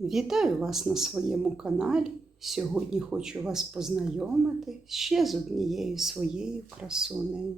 Вітаю вас на своєму каналі. Сьогодні хочу вас познайомити ще з однією своєю красунею.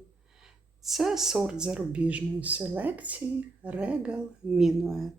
Це сорт зарубіжної селекції Regal Minuet.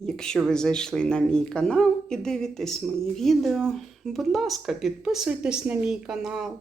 Якщо ви зайшли на мій канал і дивитесь мої відео, будь ласка, підписуйтесь на мій канал,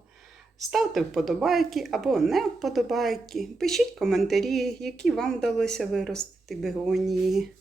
ставте вподобайки або не вподобайки, пишіть коментарі, які вам вдалося виростити бегонії.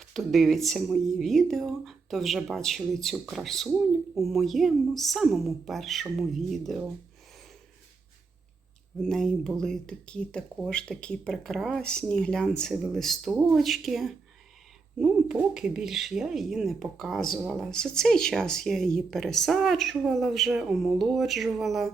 Хто дивиться мої відео, то вже бачили цю красуню у моєму самому першому відео. В неї були такі також такі прекрасні глянцеві листочки. Ну, поки більш я її не показувала. За цей час я її пересаджувала вже, омолоджувала,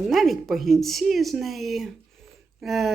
навіть погінці з неї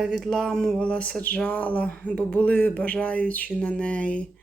відламувала, саджала, бо були бажаючі на неї.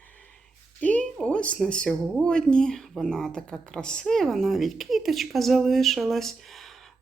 І ось на сьогодні вона така красива, навіть квіточка залишилась.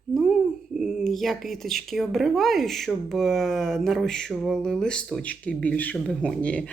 Ну, я квіточки обриваю, щоб нарощували листочки більше бегонії.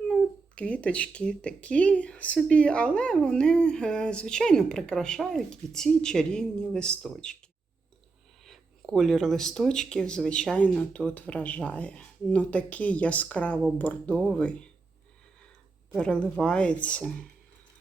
Ну, квіточки такі собі, але вони, звичайно, прикрашають і ці чарівні листочки. Колір листочків, звичайно, тут вражає. Ну такий яскраво бордовий, переливається,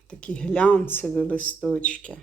такі глянцеві листочки.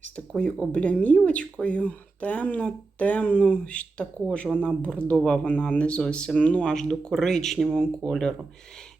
З такою облямівочкою, темно-темно, також вона бордова, вона не зовсім, ну аж до коричневого кольору.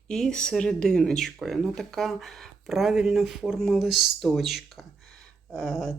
І серединочкою, ну така правильна форма листочка.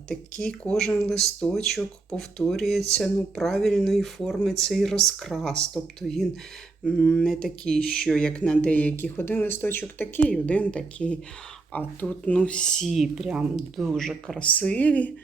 Такий кожен листочок повторюється ну, правильної форми цей розкрас. Тобто він не такий, що як на деяких один листочок такий, один такий. А тут ну, всі прям дуже красиві.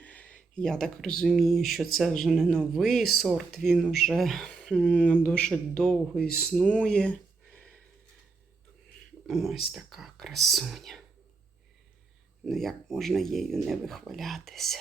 Я так розумію, що це вже не новий сорт, він вже досить довго існує. Ось така красуня. Ну, як можна її не вихвалятися?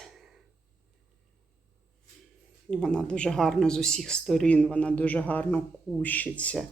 Вона дуже гарно з усіх сторін, вона дуже гарно кущиться.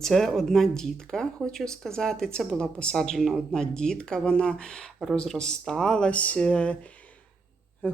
Це одна дітка, хочу сказати. Це була посаджена одна дітка, вона розросталась,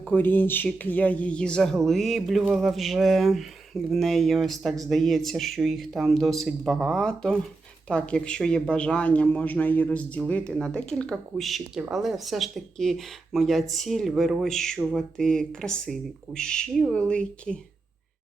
корінчик, я її заглиблювала вже. В неї ось так здається, що їх там досить багато. Так, якщо є бажання, можна її розділити на декілька кущиків, але все ж таки моя ціль вирощувати красиві кущі великі.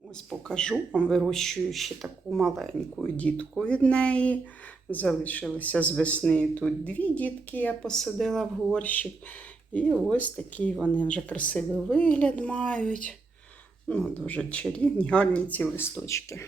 Ось покажу вам, вирощую ще таку маленьку дітку від неї. Залишилося з весни тут дві дітки, я посадила в горщик. І ось такий вони вже красивий вигляд мають. Ну, Дуже чарівні, гарні ці листочки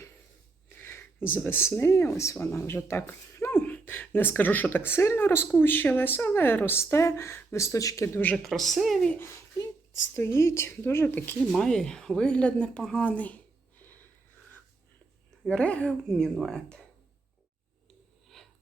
з весни. Ось вона вже так, ну, не скажу, що так сильно розкущилась, але росте. Листочки дуже красиві і стоїть, дуже такий має вигляд непоганий. Регел мінует.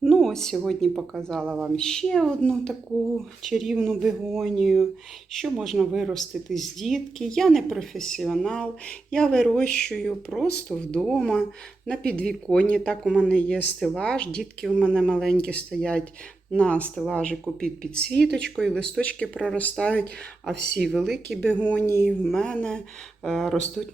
Ну, ось сьогодні показала вам ще одну таку чарівну бегонію, що можна виростити з дітки. Я не професіонал, я вирощую просто вдома на підвіконні. Так у мене є стелаж, дітки у мене маленькі стоять на стелажику під підсвіточкою, листочки проростають, а всі великі бегонії в мене ростуть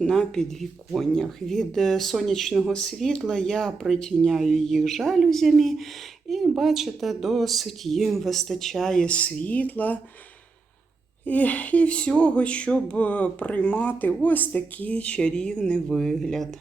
на підвіконнях. Від е, сонячного світла я притіняю їх жалюзями, і, бачите, досить їм вистачає світла. І і всього, щоб приймати ось такий чарівний вигляд.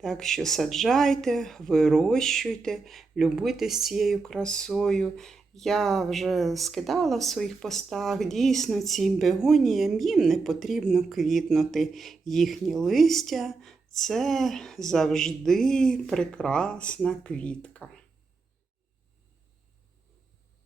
Так що саджайте, вирощуйте, любуйтесь цією красою. Я вже скидала в своїх постах, дійсно, цим бегоніям їм не потрібно квітнути. Їхні листя це завжди прекрасна квітка.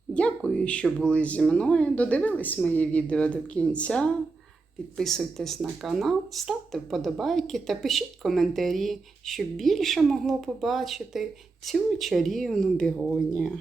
Дякую, що були зі мною. Додивились моє відео до кінця. Підписуйтесь на канал, ставте вподобайки та пишіть коментарі, щоб більше могло побачити цю чарівну бігонію.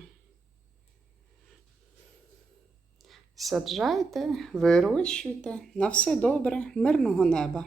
Саджайте, вирощуйте. На все добре, мирного неба!